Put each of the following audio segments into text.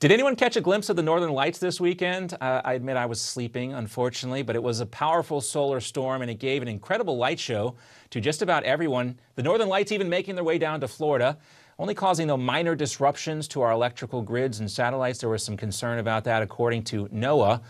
Did anyone catch a glimpse of the northern lights this weekend? Uh, I admit I was sleeping, unfortunately, but it was a powerful solar storm and it gave an incredible light show to just about everyone. The northern lights even making their way down to Florida, only causing though minor disruptions to our electrical grids and satellites. There was some concern about that according to NOAA.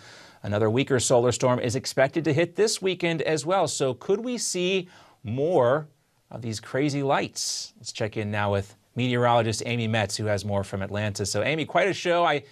Another weaker solar storm is expected to hit this weekend as well. So could we see more of these crazy lights? Let's check in now with meteorologist Amy Metz, who has more from Atlanta. So, Amy, quite a show. I,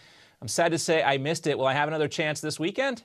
I'm sad to say I missed it. Will I have another chance this weekend?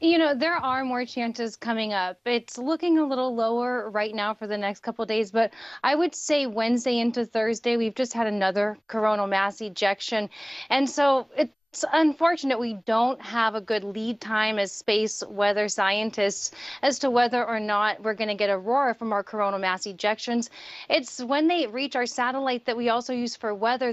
You know, there are more chances coming up. It's looking a little lower right now for the next couple days, but I would say Wednesday into Thursday, we've just had another coronal mass ejection. And so it, it's unfortunate we don't have a good lead time as space weather scientists as to whether or not we're going to get aurora from our coronal mass ejections. It's when they reach our satellite that we also use for weather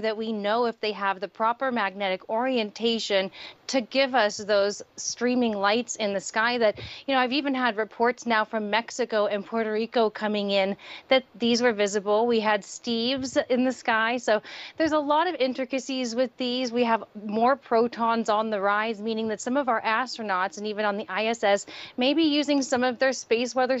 that we know if they have the proper magnetic orientation to give us those streaming lights in the sky that, you know, I've even had reports now from Mexico and Puerto Rico coming in that these were visible. We had Steve's in the sky. So there's a lot of intricacies with these. We have more protons on the rise, meaning that some of our astronauts and even on the ISS may be using some of their space weather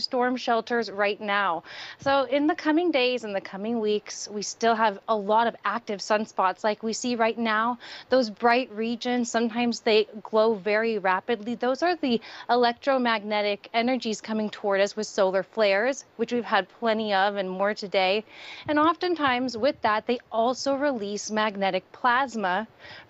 storm shelters right now. So in the coming days and the coming weeks, we still have a lot of active sunspots like we see right now. Those bright regions, sometimes they glow very rapidly. Those are the electromagnetic energies coming toward us with solar flares, which we've had plenty of and more today. And oftentimes with that, they also release magnetic plasma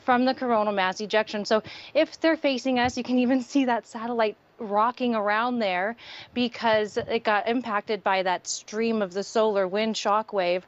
from the coronal mass ejection. So if they're facing us, you can even see that satellite rocking around there because it got impacted by that stream of the solar wind shock wave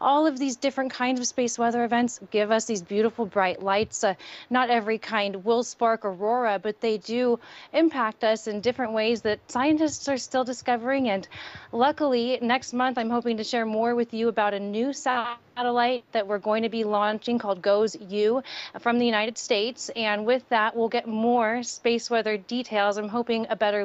all of these different kinds of space weather events give us these beautiful bright lights. Uh, not every kind will spark aurora, but they do impact us in different ways that scientists are still discovering. And luckily, next month, I'm hoping to share more with you about a new satellite that we're going to be launching called GOES-U from the United States. And with that, we'll get more space weather details. I'm hoping a better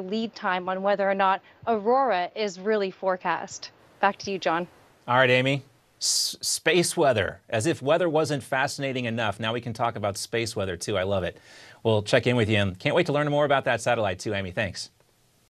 lead time on whether or not aurora is really forecast. Back to you, John. All right, Amy space weather, as if weather wasn't fascinating enough. Now we can talk about space weather too. I love it. We'll check in with you and can't wait to learn more about that satellite too, Amy. Thanks.